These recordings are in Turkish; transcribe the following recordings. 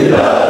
Cuidado.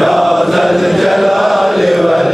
Ya Zel Celali vel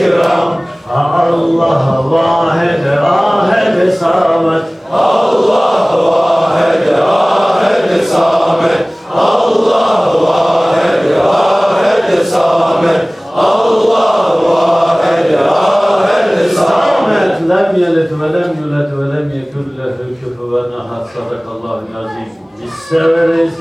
İkram Allah vahed ahed samet Allah vahed ahed samet Allah vahed ahed samet Allah vahed ahed samet Lem yelit ve lem yulet ve lem yekun lehu küfüven ahad sadakallahu nazim Biz severiz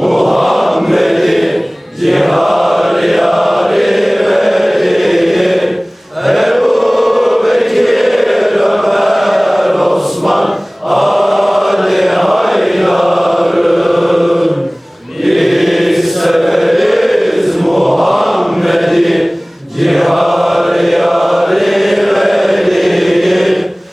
Muhammed'i Jihari, Jihari.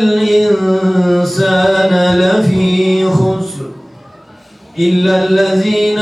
الإنسان لفي خسر إلا الذين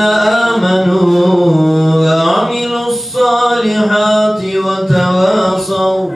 آمنوا وعملوا الصالحات وتواصوا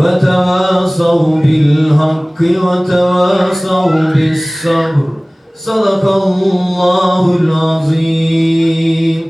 وتواصوا بالحق وتواصوا بالصبر. صدق الله العظيم.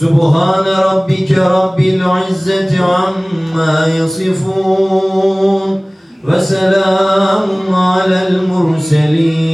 سبحان ربك رب العزة عما يصفون. وسلام على المرسلين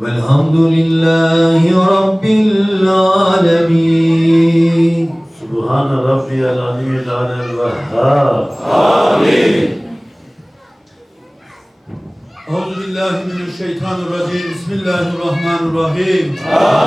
والحمد لله رب العالمين. سبحان ربي العظيم العلي الوهاب. آمين. الشيطان الرجيم. بسم الله الرحمن الرحيم.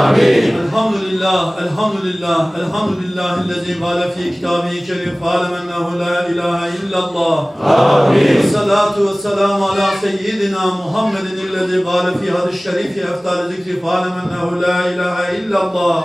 آمين. الحمد لله الحمد لله الحمد لله الذي قال في كتابه الكريم فاعلم أنه لا إله إلا الله. آمين. والصلاة والسلام على سيدنا محمد الذي قال في هذا الشريف أفضل ذكر فاعلم أنه لا إله إلا الله.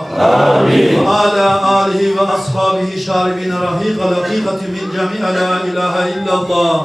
آمين. وعلى آله وأصحابه شاربين رهيق الحقيقة من جميع لا إله إلا الله.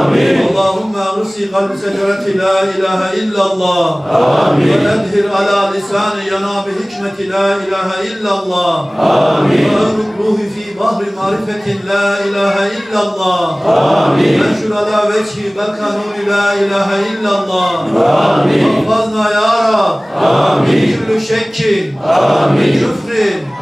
آمين. اللهم أرسي قلب سجرة لا إله إلا illallah. Amin. Ve edhir ala lisani yana bi hikmeti la ilahe illallah. Amin. Ve evruk ruhi fi bahri marifetin la ilahe illallah. Amin. Menşur ala veçhi belka nuri la ilahe illallah. Amin. Fazna ya Rab. Amin. Küllü şekkin. Amin. Küfrin.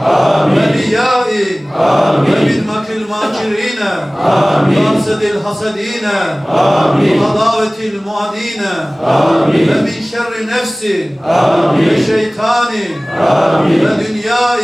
Amin. Ve riyâin. Amin. Ve الماكرين آمين وحسد الحسدين آمين وعداوة المعادين آمين ومن شر نفس آمين وشيطان آمين ودنياء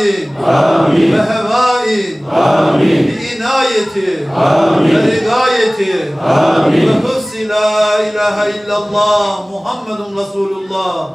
آمين وهواء meclisi la ilahe illallah Muhammedun Resulullah.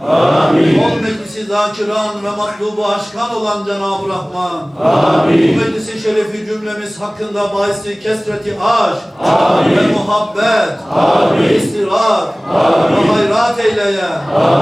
Amin. Ol meclisi zakiran ve matlubu aşkan olan Cenab-ı Rahman. Amin. Bu meclisi şerefi cümlemiz hakkında bahisi kesreti aşk Amin. ve muhabbet Amin. ve istirar Amin. ve hayrat eyleye.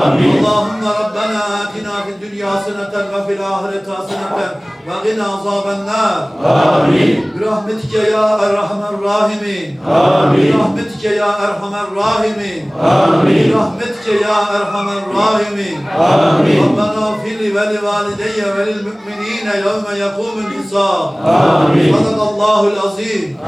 Amin. Allahümme Rabbena atina fid dünya seneten ve fil ahireti seneten ve gina azabennar. Amin. Rahmetike ya erhamer rahimin. Amin. Rahmetike ya erhamer rahimin. Amin. Rahmetike ya erhamer rahimin. Amin. Rabbena fili ve li valideyye ve lil müminine yevme yekumul hisab. Amin. Sadakallahul azim.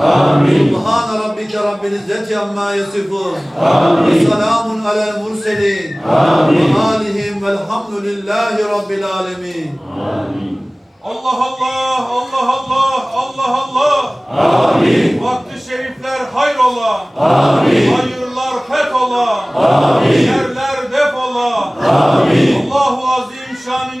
Amin. Subhan rabbike rabbil izzeti amma yasifun. Amin. Selamun alel murselin. Amin. Ve alihim velhamdülillahi rabbil alemin. Amin. Allah Allah, Allah Allah, Allah Allah. Amin. Vakti şerifler hayrola. Amin. Hayırlar fethola. Amin. Şerler defola. Amin. Allahu Azim şan Mevla'nın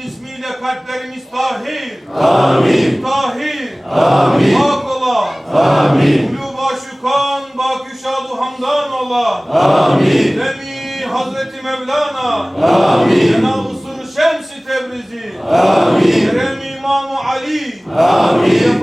ismiyle kalplerimiz tahir. Amin. Tahir. Amin. Hak ola. Amin. Kuluba şükan baküşadu hamdan ola. Amin. Demi Hazreti Mevlana. Amin. Cenab-ı Şems-i Tebrizi. Amin. Kerem الإمام علي آمين.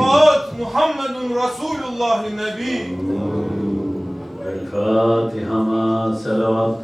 محمد رسول الله النبي. الفاتحة مع سلوات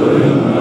اللهم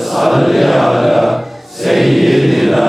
صل على سيدنا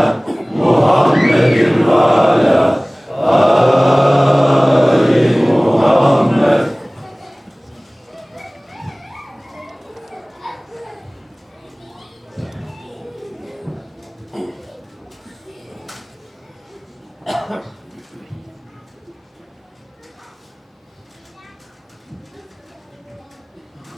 محمد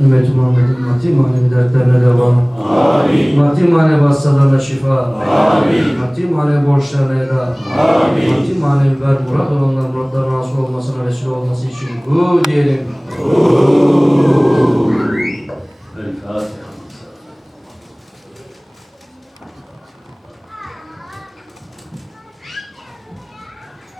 Ümmet-i Muhammed'in maddi manevi dertlerine devam. Amin. Maddi manevi hastalarına şifa. Amin. Maddi manevi borçlarına eda. Amin. Maddi manevi ver murad olanlar muratlarına hasıl olmasına vesile olması için bu diyelim. El-Fatiha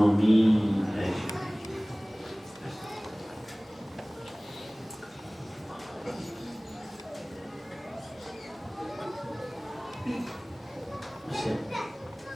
Amin. Ecmaîn.